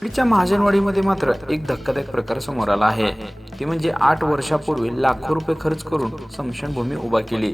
बीडच्या महाजनवाडीमध्ये मात्र एक धक्कादायक प्रकार समोर आला आहे. ते म्हणजे आठ वर्षापूर्वी लाखो रुपये खर्च करून स्मशानभूमी उभा केली.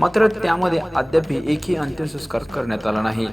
मात्र त्यामध्ये अद्यापही एकही अंतिम संस्कार करण्यात आला नाही.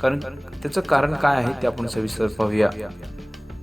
कारण त्याचं कारण काय आहे ते आपण सविस्तर पाहूया.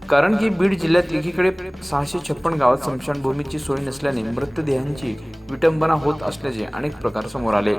कारण की बीड जिल्ह्यात एकीकडे सहाशे छप्पन गावात स्मशानभूमीची सोय नसल्याने मृतदेहांची विटंबना होत असल्याचे अनेक प्रकार समोर आले.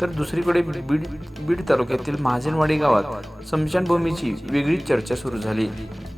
तर दुसरीकडे बीड बीड तालुक्यातील महाजनवाडी गावात स्मशानभूमीची वेगळी चर्चा सुरू झाली.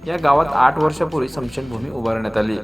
या गावात आठ वर्षापूर्वी स्मशानभूमी उभारण्यात आली.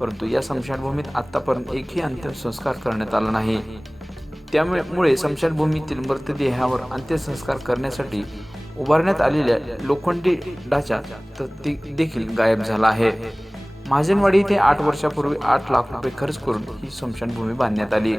परंतु या स्मशानभूमीत आतापर्यंत एकही अंत्यसंस्कार करण्यात आला नाही. त्यामुळे स्मशानभूमीतील मृतदेहावर अंत्यसंस्कार करण्यासाठी उभारण्यात आलेल्या लोखंडी ढाचा तर देखील गायब झाला आहे. महाजनवाडी येथे आठ वर्षापूर्वी आठ लाख रुपये खर्च करून ही स्मशानभूमी बांधण्यात आली.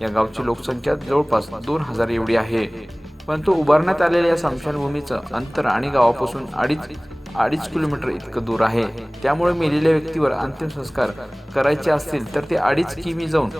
या गावची लोकसंख्या जवळपास दोन हजार एवढी आहे. परंतु उभारण्यात आलेल्या या स्मशानभूमीचं अंतर आणि गावापासून अडीच अडीच किलोमीटर इतकं दूर आहे. त्यामुळे मेलेल्या व्यक्तीवर अंतिम संस्कार करायचे असतील तर ते अडीच किमी जाऊन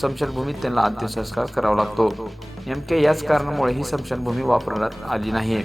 स्मशानभूमीत त्यांना अंत्यसंस्कार करावा लागतो. नेमक्या याच कारणामुळे ही स्मशानभूमी वापरण्यात आली नाही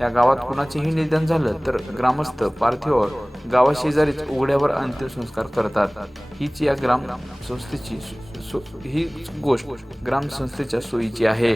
या गावात कुणाचेही निधन झालं तर ग्रामस्थ पार्थिवावर गावाशेजारीच उघड्यावर अंत्यसंस्कार करतात. हीच या ग्राम संस्थेची ही गोष्ट ग्रामसंस्थेच्या सोयीची आहे.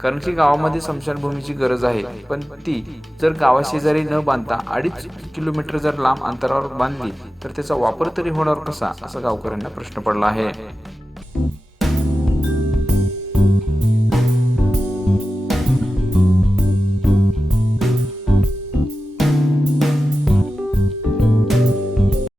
कारण की गावामध्ये स्मशानभूमीची गरज आहे पण ती जर गावाशेजारी न बांधता अडीच किलोमीटर जर लांब अंतरावर बांधली तर त्याचा वापर तरी होणार कसा असा गावकऱ्यांना प्रश्न पडला आहे.